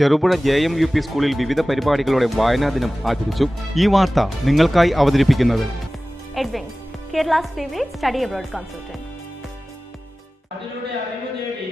Cherupuzha J M U P സ്കൂളിൽ വിവിധ പരിപാടികളോടെ വായനാ ദിനം ആചരിച്ചു ഈ വാർത്ത നിങ്ങൾക്കായി അവതരിപ്പിക്കുന്നത് Edwings, Kerala's favorite study abroad consultant. അതിലൂടെ അറിവ് നേടി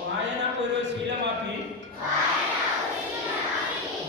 വായന ഒരു ശീലമാക്കി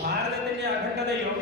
ഭാരതത്തിന്റെ അഖണ്ഡതയും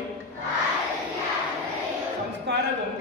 സംസ്കാരവും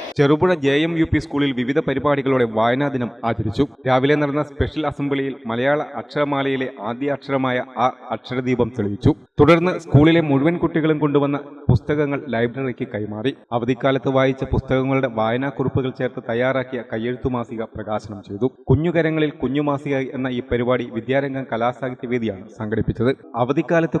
Cherupuzha J M U P സ്കൂളിൽ വിവിധ പരിപാടികളോടെ വായനാ ദിനം ആചരിച്ചു. രാവിലെ നടന്ന സ്പെഷ്യൽ അസംബ്ലിയിൽ മലയാള അക്ഷരമാലയിലെ ആദ്യ അക്ഷരമായ ആ അക്ഷരദീപം തെളിയിച്ചു. തുടർന്ന് സ്കൂളിലെ മുഴുവൻ കുട്ടികളും കൊണ്ടുവന്ന പുസ്തകങ്ങൾ ലൈബ്രറിക്ക് കൈമാറി. അവധിക്കാലത്ത് വായിച്ച പുസ്തകങ്ങളുടെ വായനാക്കുറിപ്പുകൾ ചേർത്ത് തയ്യാറാക്കിയ കയ്യെഴുത്തു മാസിക പ്രകാശനം ചെയ്തു. കുഞ്ഞുകരങ്ങളിൽ കുഞ്ഞുമാസിക എന്ന ഈ പരിപാടി വിദ്യാരംഗം കലാസാഹിത്യവേദിയാണ് സംഘടിപ്പിച്ചത്. അവധിക്കാലത്ത്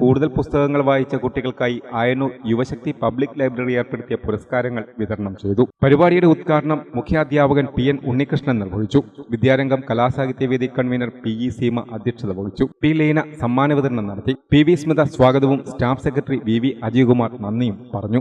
കൂടുതൽ പുസ്തകങ്ങൾ വായിച്ച കുട്ടികൾക്കായി ആയനൂർ യുവശക്തി പബ്ലിക് ലൈബ്രറി ഏർപ്പെടുത്തിയ പുരസ്കാരങ്ങൾ വിതരണം ചെയ്തു. പരിപാടിയുടെ ഉദ്ഘാടനം മുഖ്യാധ്യാപകൻ പി എൻ ഉണ്ണികൃഷ്ണൻ നിർവഹിച്ചു. Vidyarangam Kalasahithyavedi convener P E Seema അധ്യക്ഷത വഹിച്ചു. പി ലീന സമ്മാന വിതരണം നടത്തി. പി വി സ്മിത സ്വാഗതവും staff secretary V V Ajaykumar നന്ദിയും പറഞ്ഞു.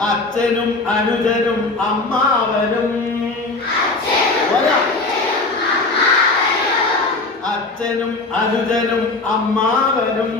അച്ഛനും അനുജനും അമ്മാവനും ഒരാ- അച്ഛനും അനുജനും അമ്മാവനും.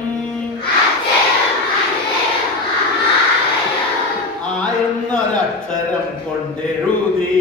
ആയെന്നൊരക്ഷരം കൊണ്ടെഴുതി.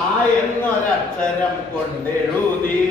ആയെന്നൊരക്ഷരം കൊണ്ടെഴുതി.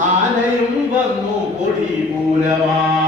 ആനയും വന്നു കൊടി പൊടിപൂര